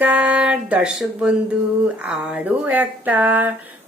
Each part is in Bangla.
নমস্কার, দর্শক বন্ধু, আরও একটা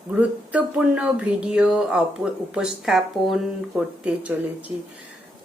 গুরুত্বপূর্ণ ভিডিও উপস্থাপন করতে চলেছি।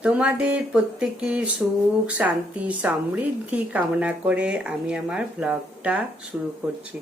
তোমাদের প্রত্যেকের সুখ, শান্তি, সমৃদ্ধি কামনা করে আমি আমার ব্লগটা শুরু করছি।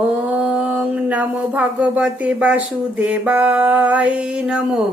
ওং নমো ভগবতে বাসুদেবায় নমো।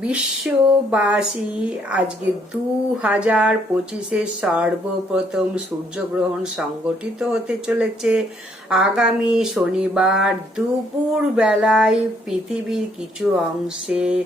বিশ্ববাসী, আজকে দু হাজার পঁচিশে সর্বপ্রথম সূর্যগ্রহণ সংগঠিত হতে চলেছে। আগামী শনিবার দুপুর বেলায় পৃথিবীর কিছু অংশে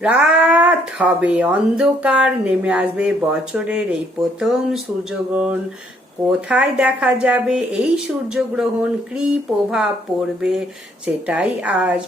রাত হবে। অন্ধকার নেমে আসবে। বছরের এই প্রথম সূর্যগ্রহণ কোথায় দেখা যাবে? এই সূর্যগ্রহণ কি প্রভাব পড়বে? সেটাই আজ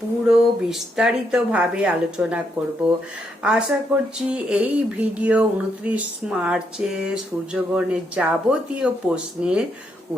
পুরো বিস্তারিতভাবে আলোচনা করব। আশা করছি এই ভিডিও উনত্রিশ মার্চে সূর্যগ্রহণের যাবতীয় প্রশ্নের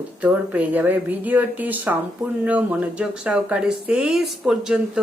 উত্তর পেয়ে যাবে। ভিডিওটি সম্পূর্ণ মনোযোগ সহকারে শেষ পর্যন্ত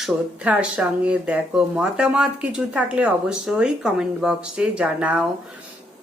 শ্রদ্ধার সঙ্গে দেখো। মতামত কিছু থাকলে অবশ্যই কমেন্ট বক্সে জানাও।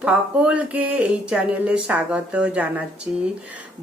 সকলকে এই চ্যানেলে স্বাগত জানাচ্ছি।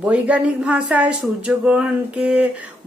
বৈজ্ঞানিক ভাষায় সূর্যগ্রহণকে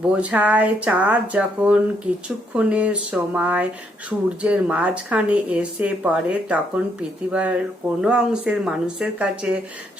বোঝায় চাঁদ যখন কিছুক্ষণের সময় সূর্যের মাঝখানে এসে পড়ে, তখন পৃথিবীর কোনো অংশের মানুষের কাছে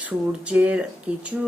সূর্যের কিছু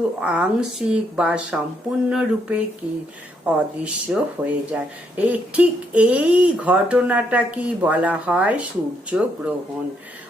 আংশিক বা সম্পূর্ণরূপে কি অদৃশ্য হয়ে যায়। এই ঠিক এই ঘটনাটা কি বলা হয় সূর্যগ্রহণ?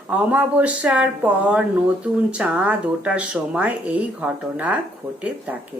অমাবস্যার পর নতুন চাঁদ ওঠার সময় এই ঘটনা ঘটে থাকে।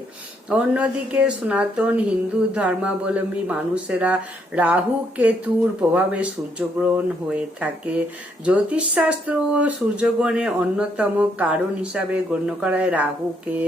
অন্যদিকে সনাতন হিন্দু ধর্মাবলম্বী মানুষেরা রাহু কেতুর প্রভাবে সূর্যগ্রহণ হয়ে থাকে। জ্যোতিষশাস্ত্র সূর্যগ্রহণের অন্যতম কারণ হিসাবে গণ্য করায় রাহুকে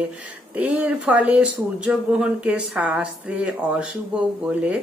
এর ফলে সূর্যগ্রহণকে শাস্ত্রে অশুভ বলে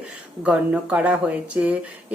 গণ্য করা হয়েছে।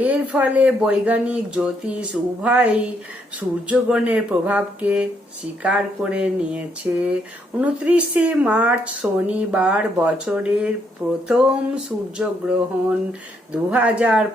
এর ফলে বৈজ্ঞানিক জ্যোতিষ উভয়ই সূর্যগ্রহণের প্রভাবকে স্বীকার করে নিয়েছে। উনত্রিশে মার্চ শনিবার বছরের প্রথম সূর্যগ্রহণ দু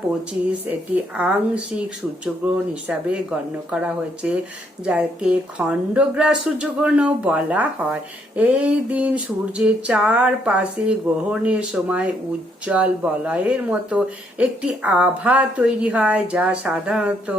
পঁচিশ এটি আংশিক সূর্যগ্রহণ হিসাবে গণ্য করা হয়েছে, যাকে খণ্ডগ্রাস সূর্যগ্রহণও বলা হয়। এই দিন সূর্যের চার পাশে গ্রহণের সময় উজ্জ্বল বলয়ের মতো একটি আভা তৈরি হয়, যা সাধারণত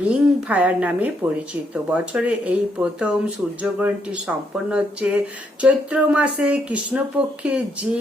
রিং ফায়ার নামে পরিচিত। বছরে এই প্রথম সূর্যগ্রহণটি সম্পন্ন হচ্ছে চৈত্র মাসে কৃষ্ণপক্ষে যে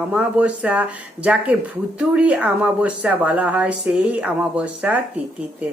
আমাবস্যা যাকে ভুতুড়ি আমাবস্যা বলা হয়, সেই আমাবস্যা তিথিতে।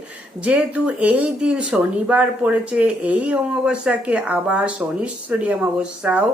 যেহেতু এই দিন শনিবার পড়েছে, এই অমাবস্যাকে আবার শনিশ্বরী অমাবস্যাও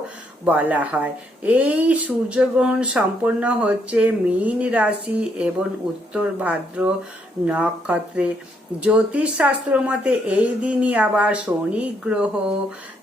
বলা হয়। এই সূর্যগ্রহণ সম্পন্ন হচ্ছে মীন রাশি এবং উত্তর ভাদ্র নক্ষত্রে। জ্যোতিষশাস্ত্র মতে এই দিনই আবার শনি গ্রহ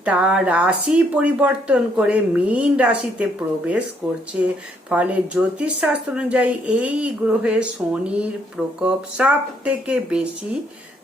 তার রাশি পরিবর্তন করে মীন রাশিতে প্রবেশ করছে। ফলে জ্যোতিষশাস্ত্র অনুযায়ী এই গ্রহে শনির প্রকোপ সব থেকে বেশি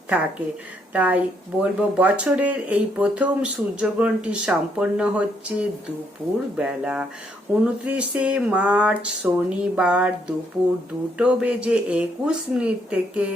থাকে। তাই বলব বছরের এই প্রথম সূর্যগ্রহণটি সম্পন্ন হচ্ছে দুপুর বেলা। উনত্রিশে মার্চ শনিবার দুপুর দুটো বেজে একুশ মিনিট থেকে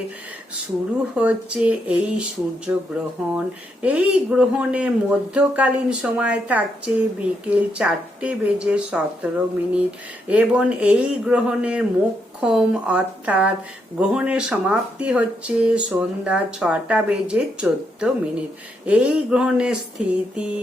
শুরু হচ্ছে এই সূর্যগ্রহণ। এই গ্রহণের মধ্যকালীন সময় থাকছে বিকেল চারটে বেজে সতেরো মিনিট এবং এই গ্রহণের মোক্ষম অর্থাৎ গ্রহণের সমাপ্তি হচ্ছে সন্ধ্যা ছটা বেজে চোদ্দ মিনিট। এই গ্রহণের স্থিতি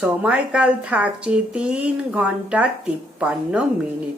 সময়কাল থাকছে তিন ঘণ্টা তিপ্পান্ন মিনিট।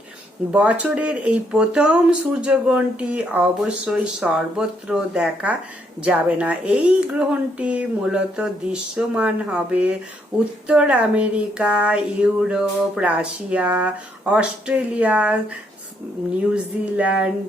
বছরের এই প্রথম সূর্যগ্রহণটি অবশ্যই সর্বত্র দেখা যাবে না। এই গ্রহণটি মূলত দৃশ্যমান হবে উত্তর America, Europe, Russia, Australia New Zealand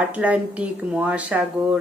Atlantic মহাসাগর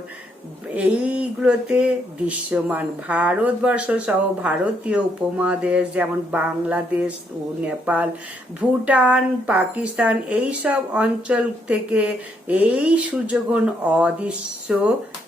এইগুলোতে দৃশ্যমান ভারতবর্ষ সহ ভারতীয় উপমহাদেশ, যেমন বাংলাদেশ ও নেপাল, ভুটান, পাকিস্তান এই সব অঞ্চল থেকে এই সূর্যগ্রহণ অদৃশ্য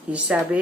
হিসাবে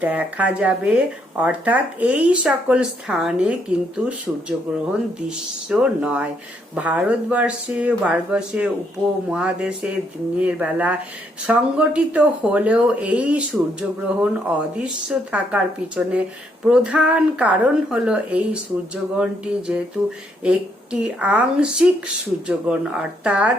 দেখা যাবে। অর্থাৎ এই সকল স্থানে কিন্তু সূর্যগ্রহণ দৃশ্য নয়। ভারতবর্ষে ভারতবর্ষে উপমহাদেশে দিনের বেলা সংগঠিত হলেও এই সূর্যগ্রহণ অদৃশ্য থাকার পিছনে প্রধান কারণ হলো এই সূর্যগ্রহণটি যেহেতু একটি আংশিক সূর্যগ্রহণ, অর্থাৎ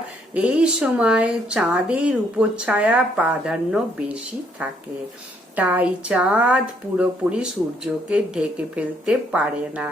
এই সময় চাঁদের উপছায়া প্রাধান্য বেশি থাকে। তাই চাঁদ পুরোপুরি সূর্যকে ঢেকে ফেলতে পারে না।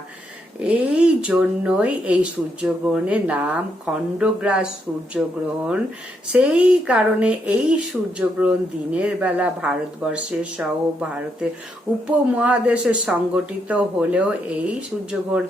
এই জন্যই এই সূর্যগ্রহণের নাম খণ্ডগ্রাস সূর্যগ্রহণ। সেই কারণে এই সূর্যগ্রহণ দিনের বেলা ভারতবর্ষের সহ ভারতের উপমহাদেশে সংগঠিত হলেও এই সূর্যগ্রহণ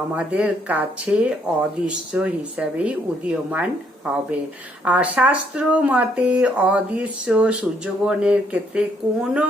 আমাদের কাছে অদৃশ্য হিসাবেই উদীয়মান। হবে। আর শাস্ত্র মতে অদৃশ্য সূর্যগ্রহণের ক্ষেত্রে কোনো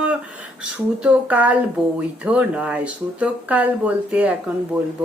সুতকাল বৈধ নয়। সুতকাল বলতে এখন বলব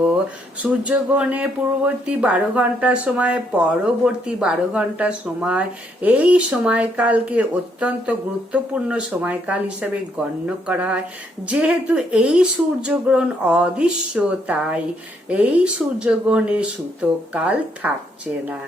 সূর্যগ্রহণের পূর্ববর্তী বারো ঘণ্টার সময়, পরবর্তী বারো ঘণ্টার সময়, এই সময়কালকে অত্যন্ত গুরুত্বপূর্ণ সময়কাল হিসাবে গণ্য করা হয়। যেহেতু এই সূর্যগ্রহণ অদৃশ্য, তাই এই সূর্যগ্রহণের সুতকাল থাকছে না।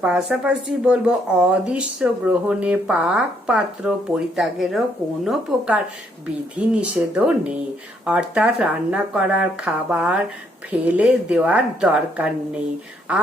পাশাপাশি বলব অদৃশ্য গ্রহণে পাক পাত্র পরিত্যাগেরও কোনো প্রকার বিধি নিষেধও নেই। অর্থাৎ রান্না করার খাবার ফেলে দেওয়ার দরকার নেই।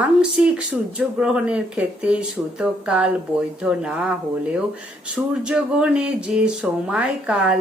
আংশিক সূর্যগ্রহণের ক্ষেত্রে সূতকাল বৈধ না হলেও সূর্যগ্রহণে যে সময়কাল,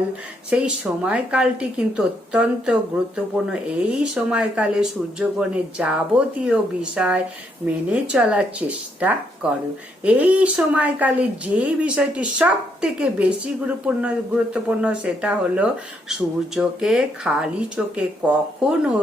সেই সময়কালটি কিন্তু অত্যন্ত গুরুত্বপূর্ণ। এই সময়কালে সূর্যগ্রহণের যাবতীয় বিষয় মেনে চলার চেষ্টা করো। এই সময়কালে যে বিষয়টি সব থেকে বেশি গুরুত্বপূর্ণ গুরুত্বপূর্ণ সেটা হলো সূর্যকে, খালি চোখে কখনো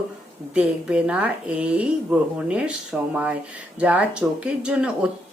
দেখবে না এই গ্রহণের সময়। যা চোখের জন্য অত্যন্ত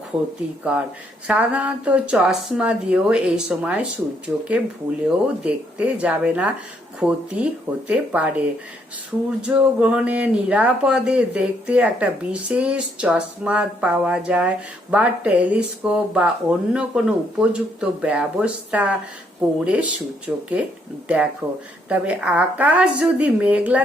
ক্ষতিকর। সাধারণত চশমা দিয়েও এই সময় সূর্যকে ভুলেও দেখতে যাবে না, ক্ষতি হতে পারে। সূর্য গ্রহণে নিরাপদে দেখতে একটা বিশেষ চশমা পাওয়া যায় বা টেলিস্কোপ বা অন্য কোনো উপযুক্ত ব্যবস্থা করে সূর্যকে দেখো। তবে আকাশ যদি মেঘলা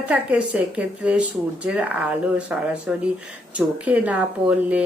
থাকে, সেক্ষেত্রে সূর্যের আলো সরাসরি চোখে না পড়লে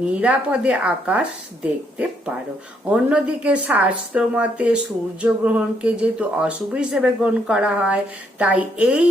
নিরাপদে আকাশ দেখতে পারো। অন্যদিকে শাস্ত্র মতে সূর্যগ্রহণকে যেহেতু অশুভ হিসেবে গ্রহণ করা হয়, তাই এই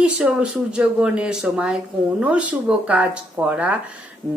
সূর্যগ্রহণের সময় কোনো শুভ কাজ করা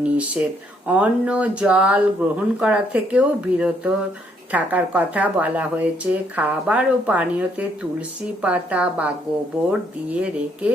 নিষেধ। অন্ন, জল গ্রহণ করা থেকেও বিরত থাকার কথা বলা হয়েছে, খাবার ও পানীয়তে তুলসী পাতা বা গোবর দিয়ে রেখে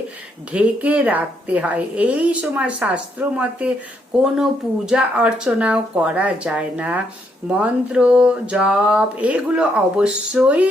ঢেকে রাখতে হয়। এই সময় শাস্ত্র মতে কোনো পূজা অর্চনাও করা যায় না। মন্ত্র, জপ, এগুলো অবশ্যই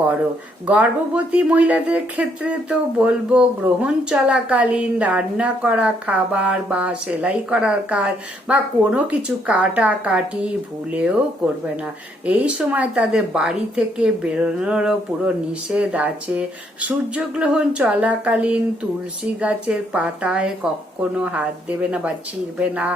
করো। গর্ভবতী মহিলাদের ক্ষেত্রে তো বলব, গ্রহণ চলাকালীন রান্না করা খাবার বা সেলাই করার কাজ বা কোনো কিছু কাটা কাটি ভুলেও করবে না। এই সময় তাদের বাড়ি থেকে বেরোনোরও পুরো নিষেধ আছে। সূর্যগ্রহণ চলাকালীন তুলসী গাছের পাতায় কখনো হাত দেবে না বা ছিঁড়বে না।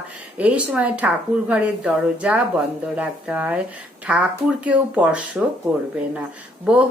এই সময় ঠাকুর ঘরের দরজা বন্ধ রাখতে হয়। ঠাকুরকেও স্পর্শ করবে না।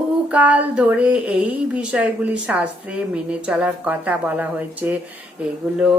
বহুকাল ধরে এই বিষয়গুলি শাস্ত্রে মেনে চলার কথা বলা হয়েছে। এগুলো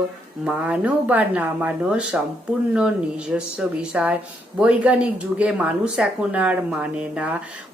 মানো বা না মানো সম্পূর্ণ নিজস্ব বিষয়। বৈজ্ঞানিক যুগে মানুষ এখন আর মানে না।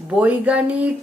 বৈজ্ঞানিক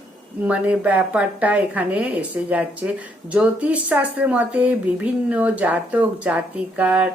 মানে ব্যাপারটা এখানে এসে যাচ্ছে। জ্যোতিষ শাস্ত্রের মতে বিভিন্ন জাতক জাতিকার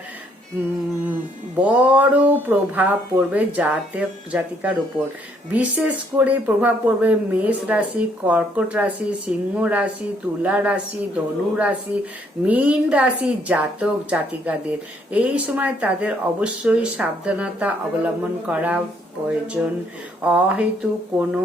বড় প্রভাব পড়বে জাতক জাতিকার উপর। বিশেষ করে প্রভাব পড়বে মেষ রাশি, কর্কট রাশি, সিংহ রাশি, তুলা রাশি, ধনু রাশি, মীন রাশি, জাতক, জাতিকাদের। এই সময় তাদের অবশ্যই সাবধানতা অবলম্বন করা প্রয়োজন। অহেতু কোনো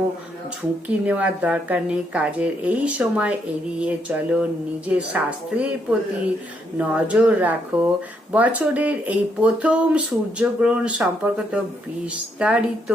ঝুঁকি নেওয়ার দরকার নেই। কাজের এই সময় এড়িয়ে চলো। নিজের শাস্ত্রের প্রতি নজর রাখো। বছরের এই প্রথম সূর্যগ্রহণ সম্পর্কিত বিস্তারিত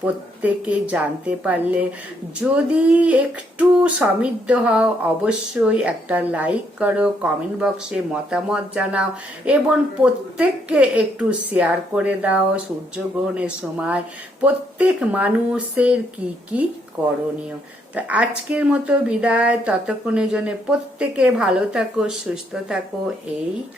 প্রত্যেকে জানতে পারলে যদি একটু সমৃদ্ধ হও, অবশ্যই একটা লাইক করো কমেন্ট বক্সে মতামত জানাও এবং প্রত্যেককে একটু শেয়ার করে দাও সূর্যগ্রহণের সময় প্রত্যেক মানুষের কি কি করণীয়। তা আজকের মতো বিদায়, ততক্ষণের জন্য প্রত্যেকে ভালো থাকো, সুস্থ থাকো, এই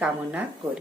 কামনা করি।